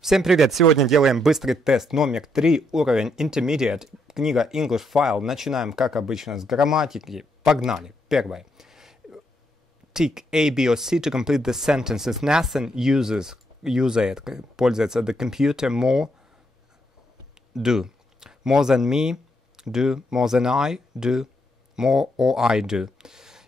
Всем привет! Сегодня делаем быстрый тест номер 3, уровень Intermediate, книга English File. Начинаем, как обычно, с грамматики. Погнали! Первое. Tick A, B or C to complete the sentences. Nathan uses, usает, пользуется the computer more, do. More than me, do. More than I, do. More or I do.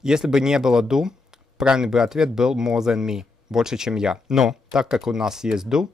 Если бы не было do, правильный бы ответ был more than me, больше, чем я. Но, так как у нас есть do,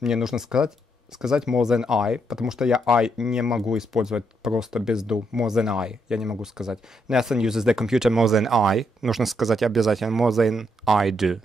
мне нужно сказать, сказать more than I, потому что я I не могу использовать просто без do. More than I. Я не могу сказать. Nathan uses the computer more than I. Нужно сказать обязательно more than I do.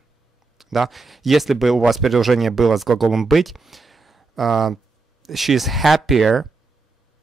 Да? Если бы у вас предложение было с глаголом быть, uh, she is happier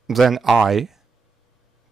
than I,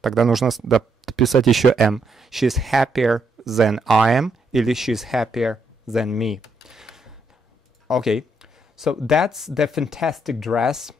тогда нужно дописать еще M. She is happier than I am или she is happier than me. Okay. So that's the fantastic dress.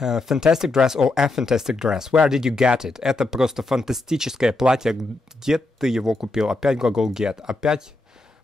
Uh, fantastic dress or a fantastic dress. Where did you get it? Это просто фантастическое платье. Где ты его купил? Опять глагол get. Опять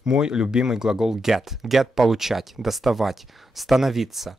мой любимый глагол get. Get – получать, доставать, становиться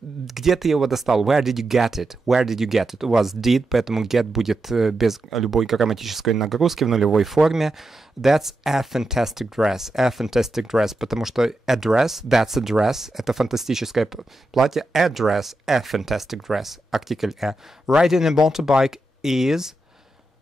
где ты его достал? Where did you get it? Where did you get it? У вас did, поэтому get будет э, без любой грамматической нагрузки в нулевой форме. That's a fantastic dress. A fantastic dress, потому что a dress, that's a dress, это фантастическое платье. A dress, a fantastic dress. Артикль a. Riding a motorbike is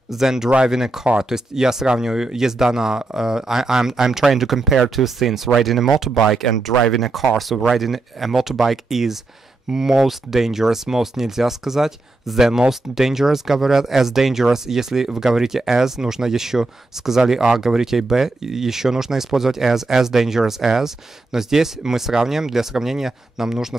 than driving a car. То есть я сравниваю езда на... Uh, I, I'm, I'm trying to compare two things. Riding a motorbike and driving a car. So riding a motorbike is most dangerous, most нельзя сказать, the most dangerous говорят, as dangerous, если вы говорите as, нужно еще, сказали А, говорите B, еще нужно использовать as, as dangerous as, но здесь мы сравниваем, для сравнения нам нужно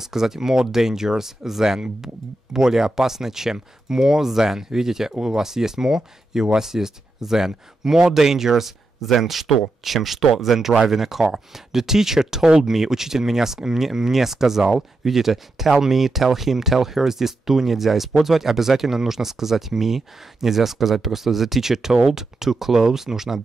сказать more dangerous than, более опасно, чем more than, видите, у вас есть more и у вас есть than, more dangerous than что, чем что, than driving a car. The teacher told me, учитель меня, мне, мне сказал, видите, tell me, tell him, tell her, здесь to нельзя использовать, обязательно нужно сказать me, нельзя сказать просто the teacher told to close, нужно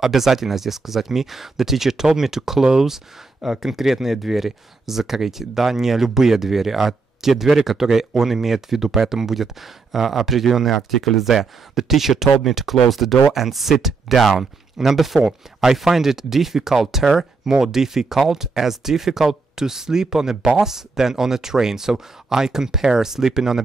обязательно здесь сказать me, the teacher told me to close uh, конкретные двери закрыть, да, не любые двери, а те двери, которые он имеет в виду, поэтому будет uh, определенный артикль the. The teacher told me to close the door and sit down. Number four, I find it difficulter, more difficult, as difficult to sleep on a bus than on a train. So I compare sleeping on a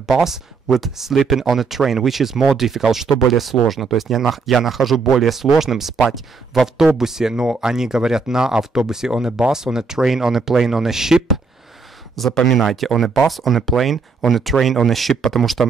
bus with sleeping on a train, which is more difficult, что более сложно. То есть я, на, я нахожу более сложным спать в автобусе, но они говорят на автобусе on a bus, on a train, on a plane, on a ship – запоминайте on a bus, on a plane, on a train, on a ship, потому что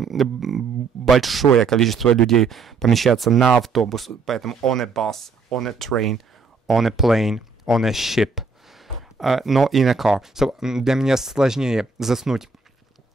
большое количество людей помещается на автобус, поэтому on a bus, on a train, on a plane, on a ship, uh, in a car. So, для меня сложнее заснуть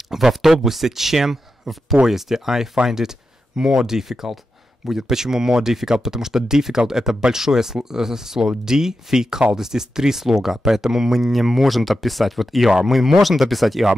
в автобусе, чем в поезде. I find it more difficult будет. Почему more difficult? Потому что difficult это большое э, слово. Difficult. Здесь три слога, поэтому мы не можем дописать вот er. Мы можем дописать er,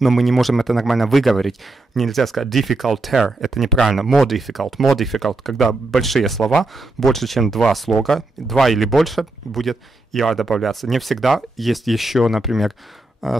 но мы не можем это нормально выговорить. Нельзя сказать difficulter. Это неправильно. More difficult. More difficult. Когда большие слова, больше, чем два слога, два или больше, будет er добавляться. Не всегда. Есть еще, например,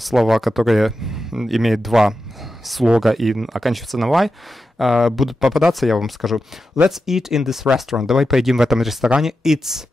слова, которые имеют два слога и оканчиваются на y, uh, будут попадаться, я вам скажу. Let's eat in this restaurant. Давай поедим в этом ресторане. It's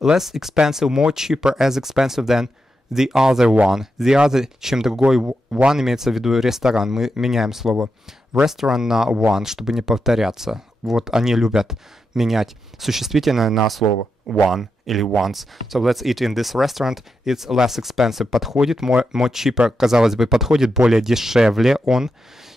less expensive, more cheaper, as expensive than the other one. The other, чем другой one, имеется в виду ресторан. Мы меняем слово restaurant на one, чтобы не повторяться. Вот они любят менять существительное на слово one или once. So let's eat in this restaurant. It's less expensive. Подходит, more, more cheaper, казалось бы, подходит, более дешевле он,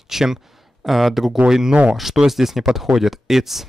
чем uh, другой. Но что здесь не подходит? It's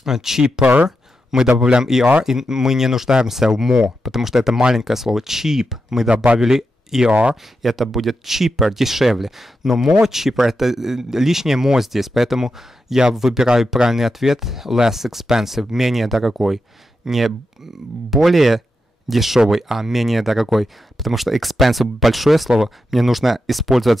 cheaper. Мы добавляем er, и мы не нуждаемся в more, потому что это маленькое слово. Cheap. Мы добавили ER, это будет cheaper, дешевле. Но more cheaper, это лишнее more здесь, поэтому я выбираю правильный ответ less expensive, менее дорогой. Не более дешевый, а менее дорогой. Потому что expensive большое слово, мне нужно использовать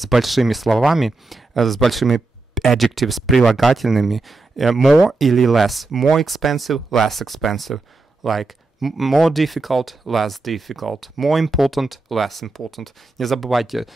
с большими словами, с большими adjectives, прилагательными. More или less. More expensive, less expensive. Like more difficult, less difficult, more important, less important. Не забывайте,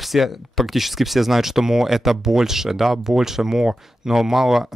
все, практически все знают, что more это больше, да, больше, more, но мало,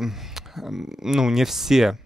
ну, не все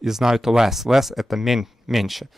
и знают less. Less это мен, меньше.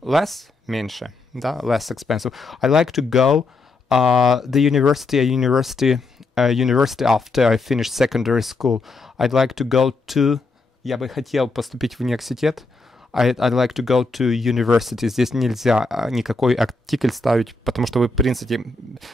Less меньше, да, less expensive. I like to go uh, the university, a university, a university after I finish secondary school. I'd like to go to, я бы хотел поступить в университет, I'd, I'd like to go to university. Здесь нельзя никакой артикль ставить, потому что вы, в принципе,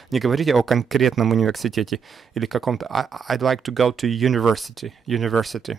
не говорите о конкретном университете или каком-то. I'd like to go to university. University.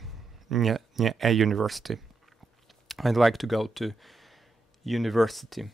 Не, не a university. I'd like to go to university.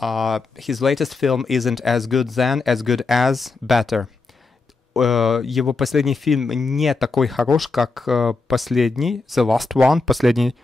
Uh, his latest film isn't as good then, as good as, better. Uh, его последний фильм не такой хорош, как uh, последний, The Last One, последний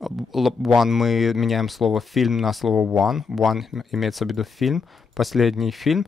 one мы меняем слово фильм на слово one. One имеется в виду фильм, последний фильм.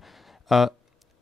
Uh,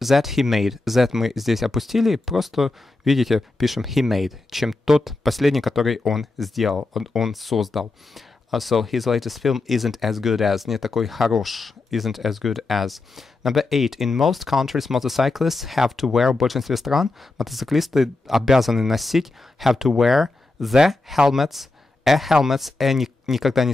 that he made. That мы здесь опустили, просто, видите, пишем he made, чем тот последний, который он сделал, он, он создал. Uh, so his latest film isn't as good as, не такой хорош, isn't as good as. Number eight. In most countries, motorcyclists have to wear, в большинстве стран, мотоциклисты обязаны носить, have to wear the helmets a helmets, a ни, никогда не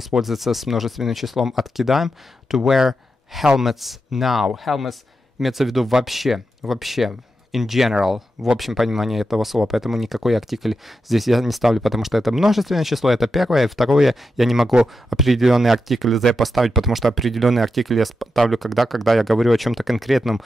используется с множественным числом, откидаем. To wear helmets now. Helmets имеется в виду вообще, вообще, in general, в общем понимании этого слова, поэтому никакой артикль здесь я не ставлю, потому что это множественное число, это первое, и второе, я не могу определенный артикль the поставить, потому что определенный артикль я ставлю когда, когда я говорю о чем-то конкретном,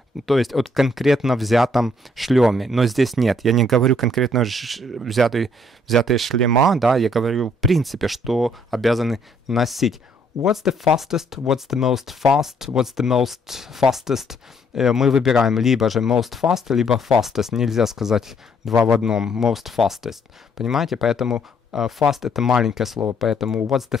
то есть от конкретно взятом шлеме, но здесь нет, я не говорю конкретно взятый, взятые шлема, да, я говорю в принципе, что обязаны носить. What's the fastest? What's the most fast? What's the most fastest? Мы выбираем либо же most fast, либо fastest. Нельзя сказать два в одном. Most fastest. Понимаете? Поэтому uh, fast это маленькое слово. Поэтому what's the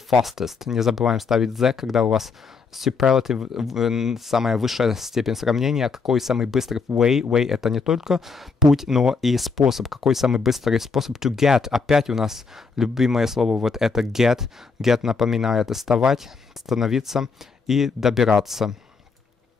fastest? Не забываем ставить the, когда у вас superlative, самая высшая степень сравнения, какой самый быстрый way, way это не только путь, но и способ, какой самый быстрый способ to get, опять у нас любимое слово вот это get, get напоминает вставать, становиться и добираться.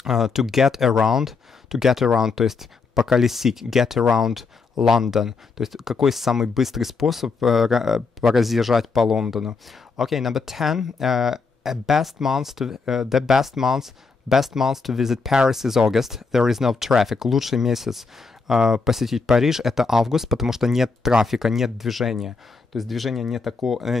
Uh, to get around, to get around, то есть поколесить, get around London. То есть какой самый быстрый способ uh, разъезжать по Лондону. Okay, number 10. Uh, a best month to uh, the best month best month to visit Paris is August. There is no traffic. Лучший месяц uh, посетить Париж это август, потому что нет трафика, нет движения. То есть движение не такое,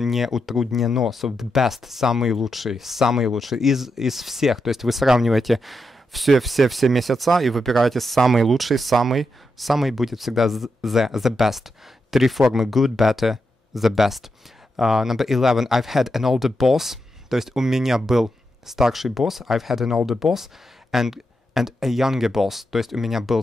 не утруднено. So the best, самый лучший, самый лучший из из всех. То есть вы сравниваете все все все месяца и выбираете самый лучший, самый самый будет всегда the the best. Три формы good, better, the best. Uh, number 11. I've had an older boss. То есть у меня был старший босс, I've had an older boss, and and a younger boss. То есть у меня был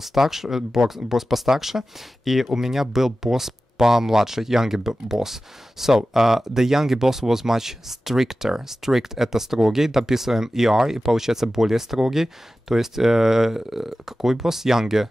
старший, босс, босс постарше, и у меня был босс помладше, younger boss. So, uh, the younger boss was much stricter. Strict — это строгий, дописываем er, и получается более строгий. То есть, uh, какой босс? Younger.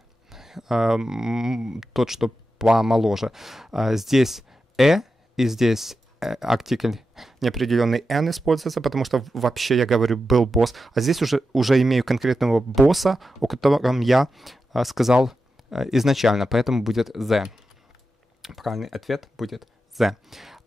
Uh, тот, что помоложе. Uh, здесь э, и здесь артикль неопределенный n используется, потому что вообще я говорю был босс, а здесь уже, уже имею конкретного босса, о котором я а, сказал а, изначально, поэтому будет the. Правильный ответ будет the.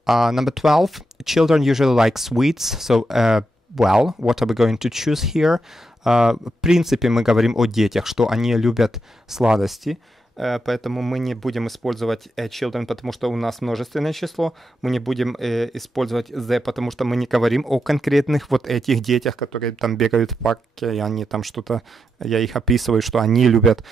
Uh, number 12. Children usually like sweets, so, uh, well, what are we going to choose here? Uh, в принципе, мы говорим о детях, что они любят сладости. Э, поэтому мы не будем использовать э, children, потому что у нас множественное число, мы не будем э, использовать the, потому что мы не говорим о конкретных вот этих детях, которые там бегают в парке, и они там что-то, я их описываю, что они любят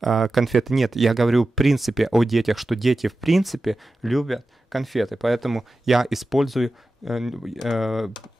конфеты. Нет, я говорю в принципе о детях, что дети в принципе любят конфеты, поэтому я использую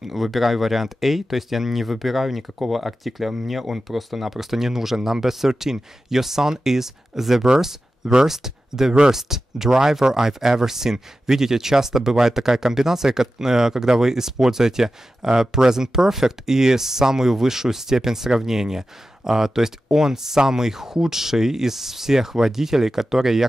выбираю вариант A, то есть я не выбираю никакого артикля, мне он просто-напросто не нужен. Number 13. Your son is the worst, worst the worst driver I've ever seen. Видите, часто бывает такая комбинация, э, когда вы используете э, present perfect и самую высшую степень сравнения. Uh, то есть он самый худший из всех водителей, которые я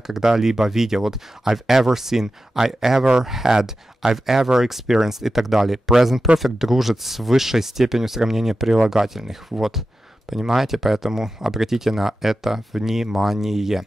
когда-либо видел. Вот I've ever seen, I ever had, I've ever experienced и так далее. Present perfect дружит с высшей степенью сравнения прилагательных. Вот, понимаете? Поэтому обратите на это внимание.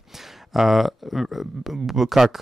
Uh, как,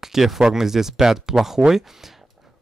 какие формы здесь bad, плохой,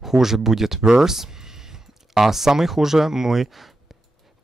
хуже будет worse, а самый хуже мы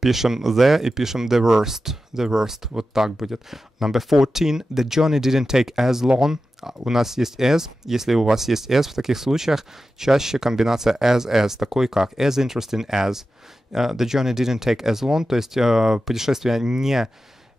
пишем the и пишем the worst. The worst. Вот так будет. Number 14. The journey didn't take as long. У нас есть as. Если у вас есть as в таких случаях, чаще комбинация as as, такой как as interesting as. Uh, the journey didn't take as long, то есть uh, путешествие не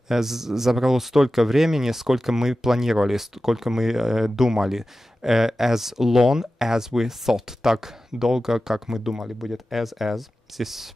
uh, забрало столько времени, сколько мы планировали, сколько мы uh, думали. Uh, as long as we thought. Так долго, как мы думали, будет as as. Здесь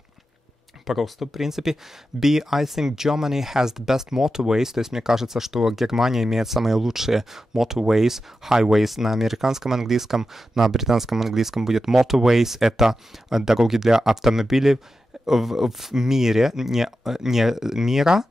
просто, в принципе. B, I think Germany has the best motorways, то есть мне кажется, что Германия имеет самые лучшие motorways, highways на американском английском, на британском английском будет motorways, это дороги для автомобилей в, в мире, не, не мира,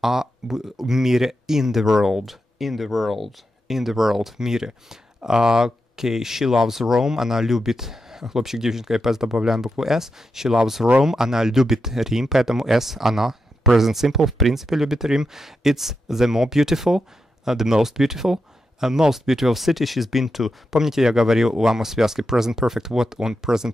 а в мире in the world, in the world, in the world, в мире. Окей, okay, she loves Rome, она любит хлопчик, девчонка, и PS добавляем букву S. She loves Rome, она любит Рим, поэтому S, она. Present simple, в принципе, любит Рим. It's the more beautiful, uh, the most beautiful. Uh, most beautiful city she's been to. Помните, я говорил вам о связке present perfect, вот он present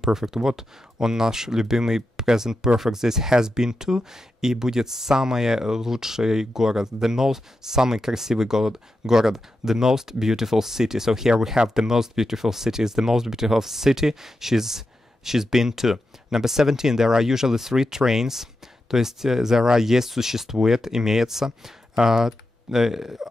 perfect, вот он наш любимый present perfect здесь has been to, и будет самый лучший город, the most, самый красивый город, город, the most beautiful city. So here we have the most beautiful city, is the most beautiful city she's, she's been to. Number 17, there are usually three trains, то есть there are есть, существует, имеется, uh, э,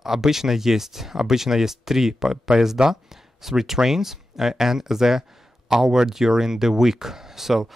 обычно есть, обычно есть три по поезда, three trains, uh, and the hour during the week. So,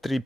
три,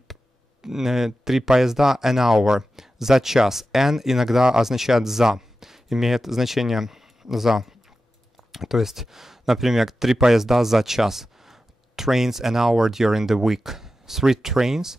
э, три поезда an hour, за час. N иногда означает за, имеет значение за. То есть, например, три поезда за час. Trains an hour during the week. Three trains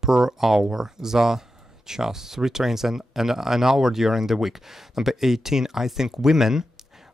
per hour за час. Three trains an, an, an hour during the week. Number 18. I think women,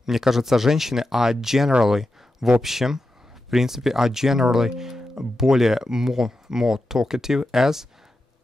мне кажется, женщины are generally, в общем, в принципе, are generally более more, more talkative as.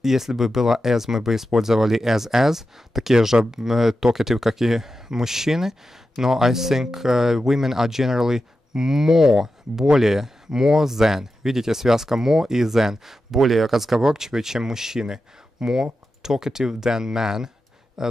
Если бы было as, мы бы использовали as as, такие же uh, talkative, как и мужчины. Но I think uh, women are generally more, более, more than. Видите, связка more и than. Более разговорчивые, чем мужчины. More talkative than man.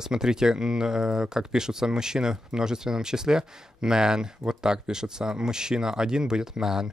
Смотрите, как пишутся мужчины в множественном числе. Man, вот так пишется. Мужчина один будет man.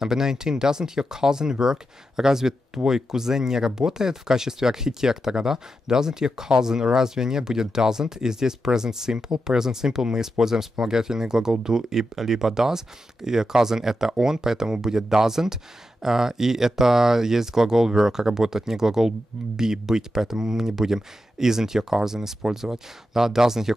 Number 19. Doesn't your cousin work? Разве твой кузен не работает в качестве архитектора, да? Doesn't your cousin, разве не будет doesn't? И здесь present simple. Present simple мы используем вспомогательный глагол do и, либо does. И cousin это он, поэтому будет doesn't. Uh, и это есть глагол work, работать, не глагол be, быть, поэтому мы не будем isn't your cousin использовать. Да, doesn't your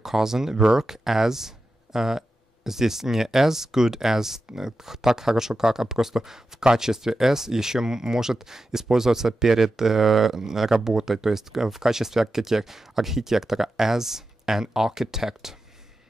cousin work as uh, здесь не as good as, э, так хорошо как, а просто в качестве as еще может использоваться перед э, работой, то есть э, в качестве архитек архитектора as an architect.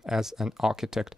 As an architect.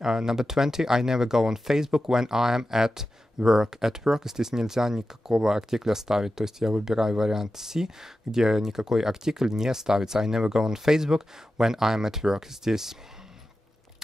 Uh, number 20. I never go on Facebook when I am at work. At work здесь нельзя никакого артикля ставить. То есть я выбираю вариант C, где никакой артикль не ставится. I never go on Facebook when I am at work. Здесь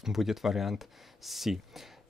будет вариант C.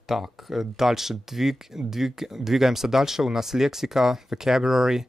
Так, э, дальше двиг, двиг, двигаемся дальше. У нас лексика, vocabulary.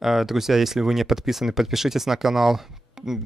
Э, друзья, если вы не подписаны, подпишитесь на канал,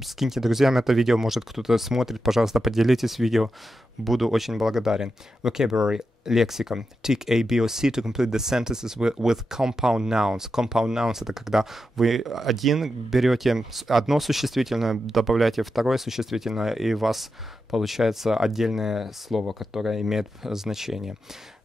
скиньте друзьям это видео, может кто-то смотрит, пожалуйста, поделитесь видео, буду очень благодарен. Vocabulary, лексика. Tick A, B or C to complete the sentences with, with compound nouns. Compound nouns — это когда вы один берете одно существительное, добавляете второе существительное, и у вас получается отдельное слово, которое имеет значение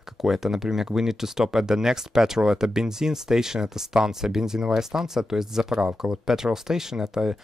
какое-то. Например, we need to stop at the next petrol. Это бензин, station — это станция, бензиновая станция, то есть заправка. Вот petrol station — это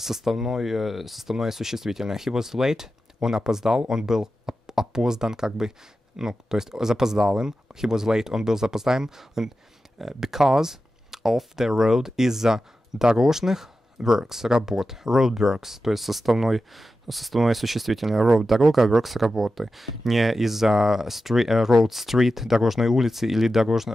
составной, составное существительное. He was late, он опоздал, он был опоздан, как бы, ну, то есть запоздалым. He was late, он был запоздалым. And, uh, because of the road из-за дорожных works, работ, road works, то есть составной, составное существительное, road, дорога, works, работы. Не из-за street, road, street, дорожной улицы или дорожный,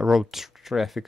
road traffic,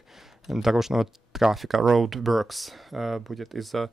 дорожного трафика, road works будет из-за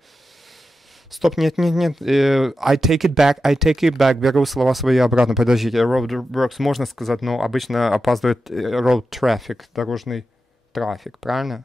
Стоп, нет, нет, нет. Uh, I take it back, I take it back. Беру слова свои обратно. Подождите, road works можно сказать, но обычно опаздывает road traffic, дорожный трафик, правильно?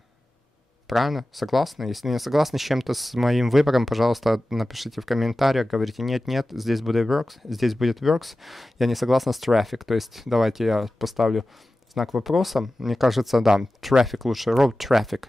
Правильно? Согласны? Если не согласны с чем-то с моим выбором, пожалуйста, напишите в комментариях, говорите, нет, нет, здесь будет works, здесь будет works. Я не согласна с traffic, то есть давайте я поставлю знак вопроса. Мне кажется, да, traffic лучше, road traffic,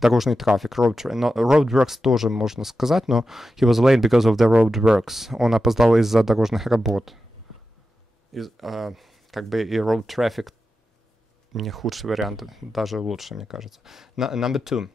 дорожный трафик, road, tra- но road works тоже можно сказать, но he was late because of the road works. Он опоздал из-за дорожных работ. Из, uh, как бы и road traffic не худший вариант, даже лучше, мне кажется. No, number two.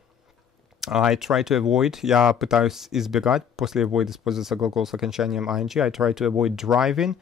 I try to avoid, я пытаюсь избегать, после avoid используется глагол с окончанием ing, I try to avoid driving,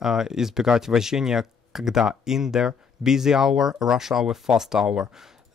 uh, избегать вождения, когда in there, busy hour, rush hour, fast hour.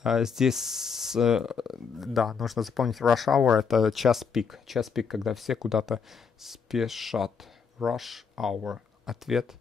Uh, здесь, uh, да, нужно запомнить, rush hour это час пик, час пик, когда все куда-то спешат. Rush hour. Ответ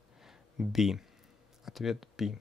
B. Ответ B.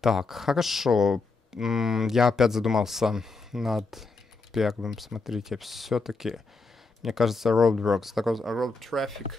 Так, хорошо. Я опять задумался над первым. Смотрите, все-таки, мне кажется, roadworks, road traffic.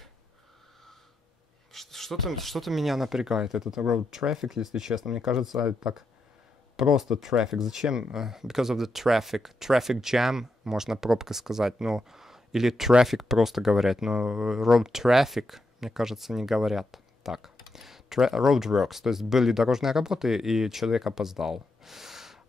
Что-то что то меня напрягает, этот road traffic, если честно. Мне кажется, так просто traffic. Зачем? Because of the traffic. Traffic jam, можно пробка сказать, но... Или traffic просто говорят, но road traffic, мне кажется, не говорят так. roadworks, то есть были дорожные работы, и человек опоздал.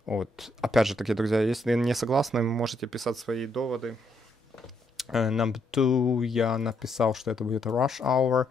Вот. Опять же таки, друзья, если не согласны, можете писать свои доводы. Number two, я написал, что это будет rush hour.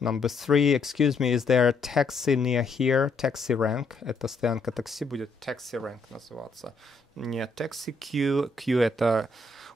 Number three, excuse me, is there a taxi near here? Taxi rank. Это стоянка такси будет taxi rank называться. Не taxi queue. Queue это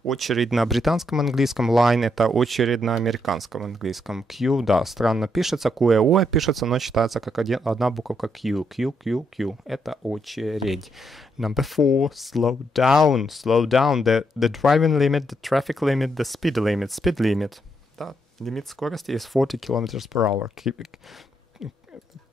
очередь на британском английском, line это очередь на американском английском. Q, да, странно пишется, QEO пишется, но читается как один, одна буковка Q. Q, Q, Q. Это очередь. Number four, slow down. Slow down. The, the driving limit, the traffic limit, the speed limit. Speed limit. Да, лимит скорости is 40 km per hour.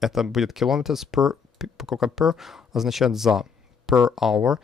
Это будет kilometers per, буковка per означает за. Per hour,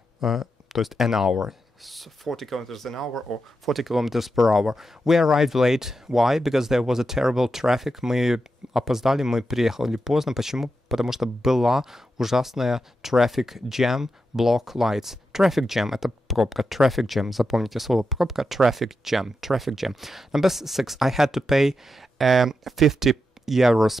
uh, то есть an hour. 40 kilometers an hour or 40 kilometers per hour. We arrived late. Why? Because there was a terrible traffic. Мы опоздали, мы приехали поздно. Почему? Потому что была ужасная traffic jam, block lights. Traffic jam — это пробка. Traffic jam. Запомните слово пробка. Traffic jam. Traffic jam. Number six. I had to pay um, 50 euros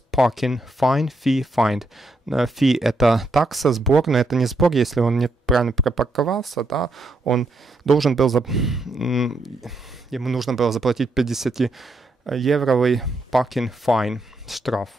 parking fine, fee, fined. Фи — это такса, сбор, но это не сбор, если он неправильно припарковался, да, он должен был, зап... ему нужно было заплатить 50-евровый parking fine, штраф.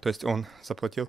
То есть он заплатил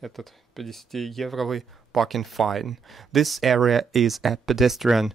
этот 50-евровый parking fine. This area is a pedestrian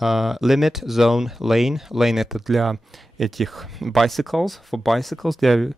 uh, limit zone lane. Lane — это для этих bicycles, for bicycles, для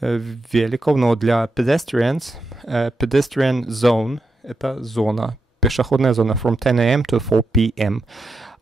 великов, но для pedestrians, uh, pedestrian zone — это зона, пешеходная зона from 10 a.m. to 4 p.m.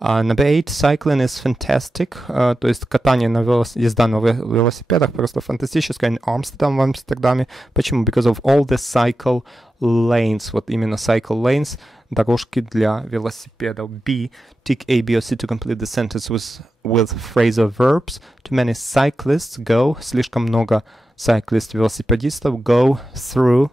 Uh, number eight, cycling is fantastic, uh, то есть катание на велос... езда на велосипедах просто фантастическое. In Amsterdam, в Амстердаме. Почему? Because of all the cycle lanes, вот именно cycle lanes, дорожки для велосипедов. B, tick A, B or C to complete the sentence with, with phrasal verbs. Too many cyclists go, слишком много cyclist велосипедистов go through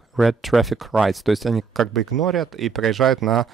red traffic lights. То есть они как бы игнорят и проезжают на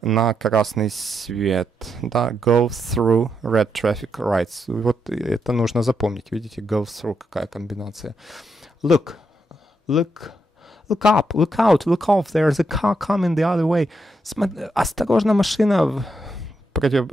на красный свет. Да, go through red traffic lights. Вот это нужно запомнить. Видите, go through, какая комбинация. Look, look, look up, look out, look off, there's a car coming the other way. Смотри, осторожно, машина в против,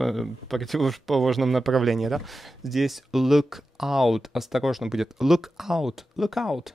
противоположном направлении, да? Здесь look out, осторожно будет. Look out, look out.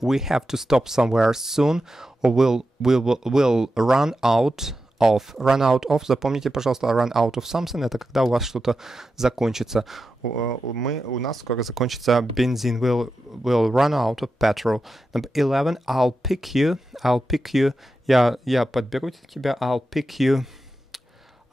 We have to stop somewhere soon or we'll, we will, will run out of. Run out of, запомните, пожалуйста, run out of something, это когда у вас что-то закончится. Мы, у нас скоро закончится бензин. Will, will run out of petrol. Number 11, I'll pick you. I'll pick you. Я, я подберу тебя. I'll pick you.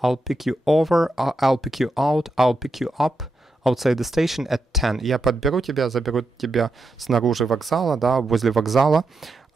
I'll pick you over. I'll pick you out. I'll pick you up outside the station at 10. Я подберу тебя, заберу тебя снаружи вокзала, да, возле вокзала uh,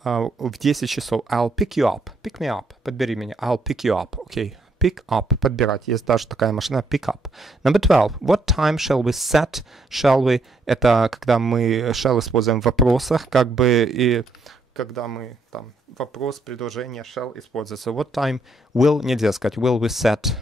в 10 часов. I'll pick you up. Pick me up. Подбери меня. I'll pick you up. Окей. Okay. Pick up. Подбирать. Есть даже такая машина. Pick up. Number 12. What time shall we set? Shall we? Это когда мы shall используем в вопросах, как бы и когда мы там вопрос, предложение shall используется. What time will нельзя сказать. Will we set?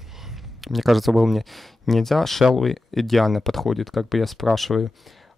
Мне кажется, will мне нельзя. Shall we идеально подходит, как бы я спрашиваю.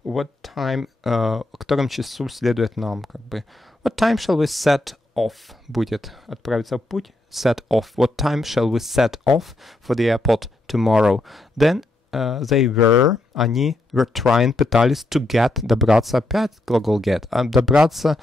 What time, uh, котором часу следует нам, как бы. What time shall we set off? Будет отправиться в путь. Set off. What time shall we set off for the airport tomorrow? Then uh, they were, они were trying, пытались to get, добраться опять, глагол get, а добраться,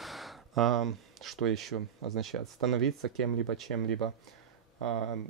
uh, что еще означает? Становиться кем-либо, чем-либо, uh,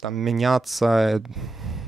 там меняться,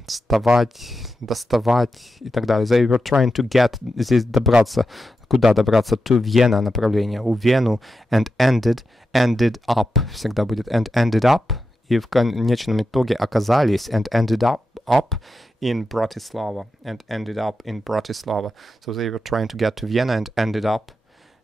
вставать, доставать и так далее. They were trying to get, здесь добраться, куда добраться? To Vienna направление, у Вену, and ended, ended up, всегда будет and ended up, и в конечном итоге оказались, and ended up, up in Bratislava, and ended up in Bratislava. So they were trying to get to Vienna and ended up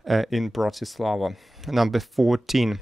uh, in Bratislava. Number 14.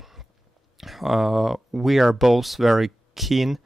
Uh, we are both very keen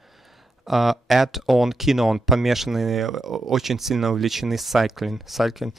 uh, add on, keen on, помешаны, очень сильно увлечены cycling, cycling,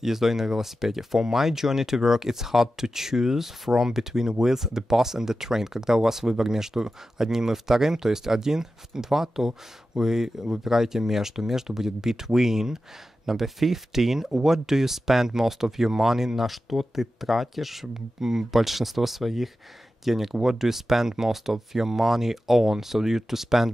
ездой на велосипеде. For my journey to work, it's hard to choose from between with the bus and the train. Когда у вас выбор между одним и вторым, то есть один, два, то вы выбираете между. Между будет between. Number 15. What do you spend most of your money? На что ты тратишь большинство своих денег. What do you spend most of your money on? So you to spend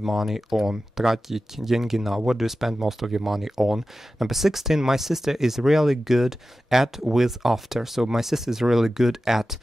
money on. Тратить деньги на. What do you spend most of your money on? Number 16. My sister is really good at with after. So my sister is really good at.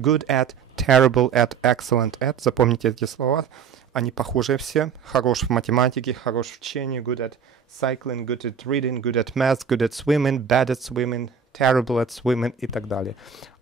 Good at, terrible at, excellent at. Запомните эти слова. Они похожи все. Хорош в математике, хорош в чтении, good at cycling, good at reading, good at math, good at swimming, bad at swimming, terrible at swimming и так далее.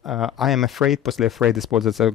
Uh, I am afraid, после afraid используется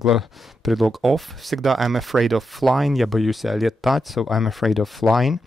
предлог of. Всегда I'm afraid of flying, я боюсь летать, so I'm afraid of flying.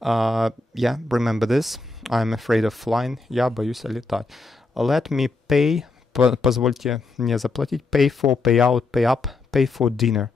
Uh, yeah, remember this. I'm afraid of flying, я боюсь летать. Let me pay, позвольте мне заплатить. Pay for, pay out, pay up, pay for dinner.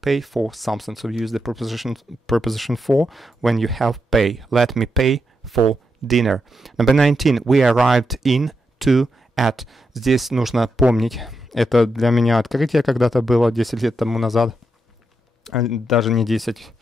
Pay for something. So use the preposition, preposition for when you have pay. Let me pay for dinner. Number 19. We arrived in to at. Здесь нужно помнить, это для меня открытие когда-то было 10 лет тому назад, а, даже не 10,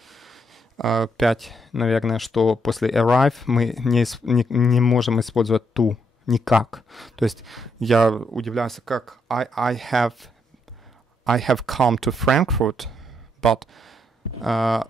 а 5, наверное, что после arrive мы не, не, не можем использовать to никак. То есть я удивляюсь, как I, I have I have come to Frankfurt, but uh,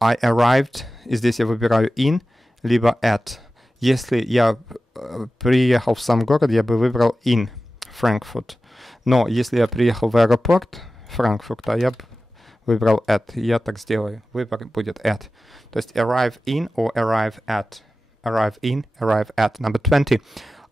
I arrived, и здесь я выбираю in, либо at. Если я приехал в сам город, я бы выбрал in Frankfurt. Но если я приехал в аэропорт Франкфурта, я бы выбрал at. Я так сделаю. Выбор будет at. То есть arrive in or arrive at. Arrive in, arrive at. Number 20.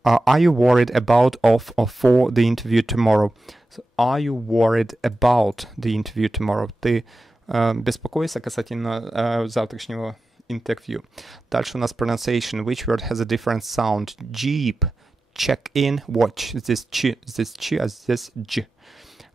Uh, are you worried about of or for the interview tomorrow? So, are you worried about the interview tomorrow? Ты uh, беспокоишься касательно uh, завтрашнего interview. Дальше у нас pronunciation. Which word has a different sound? Jeep. Check in. Watch. Здесь ч. Здесь ч, а здесь дж.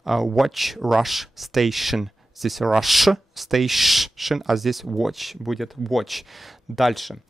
Uh, watch rush station. Здесь rush station, а здесь watch. Будет watch. Дальше.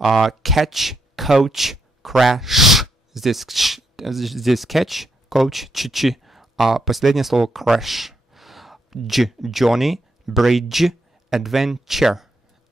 Uh, catch, coach, crash. Здесь, здесь catch, coach, ч-ч. А последнее слово crash. Дж. Johnny, bridge, adventure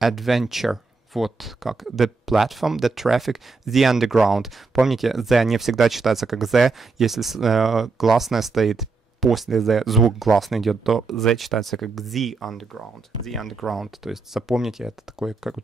Adventure. Вот как the platform, the traffic, the underground. Помните, the не всегда читается как the, если э, гласная стоит после the, звук гласный идет, то the читается как the underground, the underground. То есть запомните, это такое как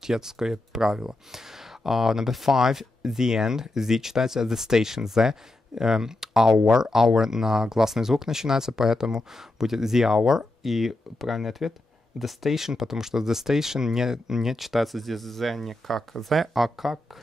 детское правило. Uh, number five, the end, the читается the station, the эм, hour, hour на гласный звук начинается, поэтому будет the hour. И правильный ответ the station, потому что the station не, не читается здесь the не как the, а как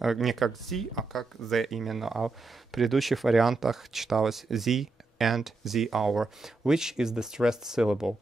э, не как z, а как the именно. А в предыдущих вариантах читалось the and the hour, which is the stressed syllable.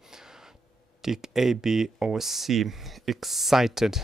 Tick A, B, O, C. Excited.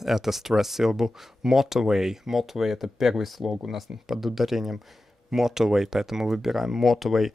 Это stress syllable. Motorway. Motorway это первый слог у нас под ударением. Motorway, поэтому выбираем motorway.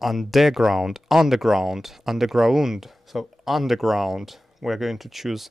Underground. Underground. Underground. So underground. We're going to choose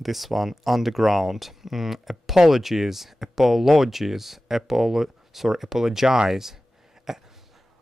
this one. Underground. Mm, apologies. Apologies. Apolo sorry, apologize.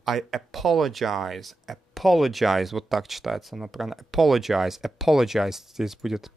I apologize. Apologize. Вот так читается оно правильно. Apologize. Apologize. Здесь будет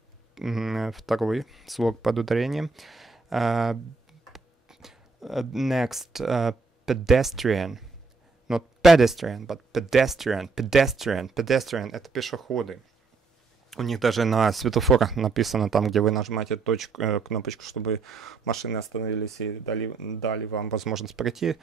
второй слог под ударением. Uh, next, uh, pedestrian. Not pedestrian, but pedestrian. Pedestrian. Pedestrian — это пешеходы. У них даже на светофорах написано там, где вы нажимаете точку, э, кнопочку, чтобы машины остановились и дали, дали вам возможность пройти.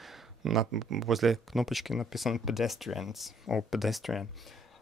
На, возле кнопочки написано pedestrians or pedestrian.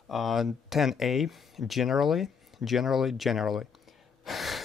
Uh, 10A, generally, generally, generally.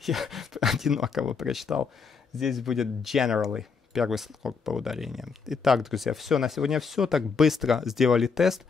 Я одиноко прочитал. Здесь будет generally, первый слог по ударениям. Итак, друзья, все, на сегодня все. Так быстро сделали тест.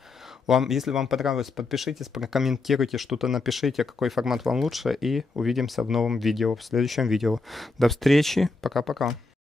Вам, если вам понравилось, подпишитесь, прокомментируйте, что-то напишите, какой формат вам лучше, и увидимся в новом видео, в следующем видео. До встречи, пока-пока.